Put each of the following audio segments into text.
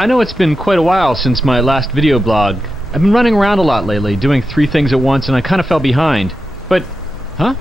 I know it's been quite a while since my last video blog. I've been running around a lot lately, doing three things at once, and I kind of fell behind. But, huh?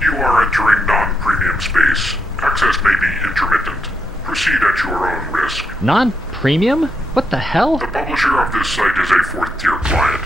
You are entering non-premium space. Access may be intermittent. Proceed at your own risk. Non-premium? What the hell? The publisher of this site is a fourth-tier client.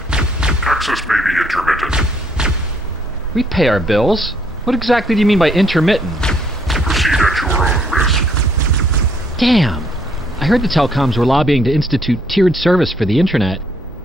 Access may be intermittent. We pay our bills. What exactly do you mean by intermittent? Proceed at your own risk. Damn. I heard the telecoms were lobbying to institute tiered service for the internet,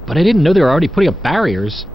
but I didn't know they were already putting up barriers.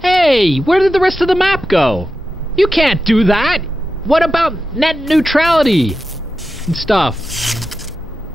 Hey, where did the rest of the map go? You can't do that! What about net neutrality? And stuff.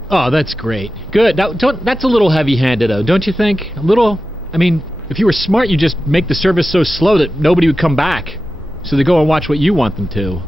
Oh, that's great. Good. Now, don't, that's a little heavy-handed, though, don't you think? A little. I mean, if you were smart, you'd just make the service so slow that nobody would come back. So they go and watch what you want them to.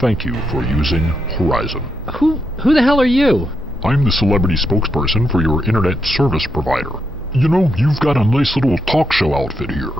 Thank you for using Horizon. Who who the hell are you? I'm the celebrity spokesperson for your internet service provider. You know, you've got a nice little talk show outfit here.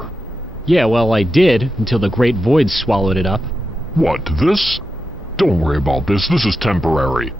Yeah, well, I did, until the Great Void swallowed it up. What, this? Don't worry about this, this is temporary.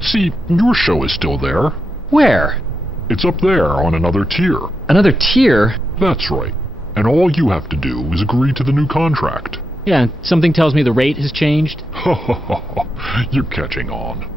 See, your show is still there. Where? It's up there on another tier. Another tier? That's right. And all you have to do is agree to the new contract. Yeah, something tells me the rate has changed. Ha ha. You're catching on.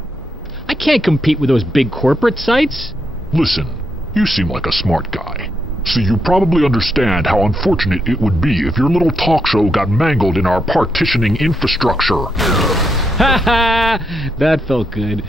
Can't compete with those big corporate sites. Listen, you seem like a smart guy. So you probably understand how unfortunate it would be if your little talk show got mangled in our partitioning infrastructure. Ha ha! That felt good.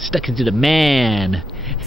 Stuck into the man.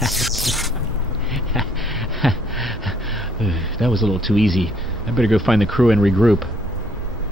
that was a little too easy. I better go find the crew and regroup.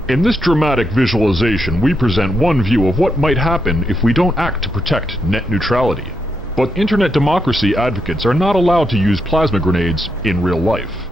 In this dramatic visualization, we present one view of what might happen if we don't act to protect net neutrality. But internet democracy advocates are not allowed to use plasma grenades in real life.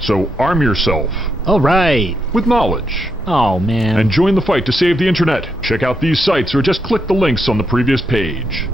So arm yourself. All right. With knowledge. Oh, man. And join the fight to save the internet. Check out these sites or just click the links on the previous page.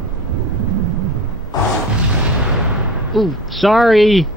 Ooh, sorry.